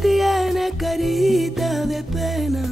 tiene carita de pena.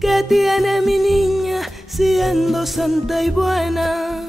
Que tiene mi niña siendo santa y buena.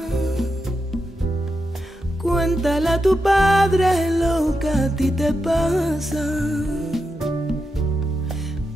Cuéntale a tu padre lo que a ti te pasa.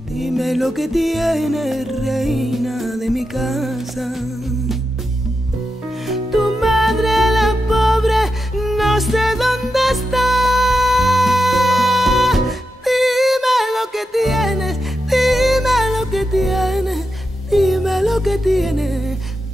Dime lo que tiene reina de mi casa.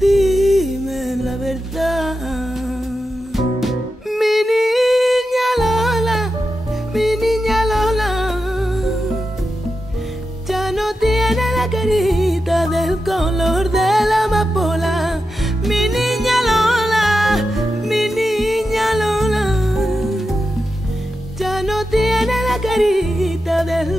Dime la verdad. Mi niña Lola, mi niña Lola, ya no tiene la carita del color de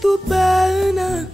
tu pena,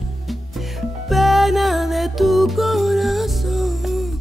pena de tu corazón.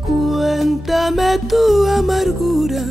Cuéntame tu amargura,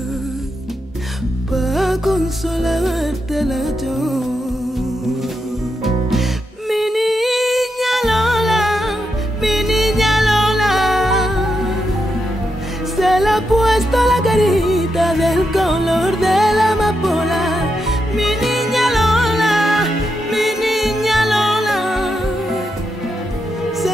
pa' consolártela yo.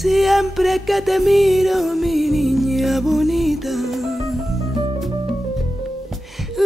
Siempre que te miro, mi niña bonita,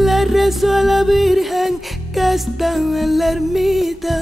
le rezo a la Virgen que está en la ermita.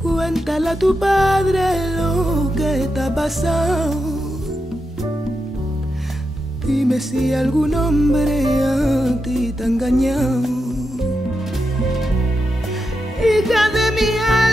Cuéntale a tu padre lo que te ha pasado. Dime si algún hombre a ti te ha engañado. Hija de mi alma,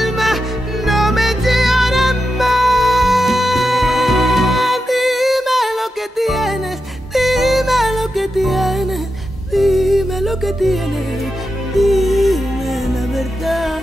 tienes, dime la verdad.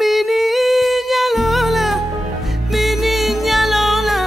Mi niña Lola, mi niña Lola,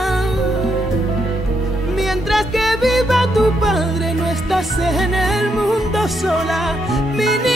mientras que viva tu padre no estás en el mundo sola. Mi niña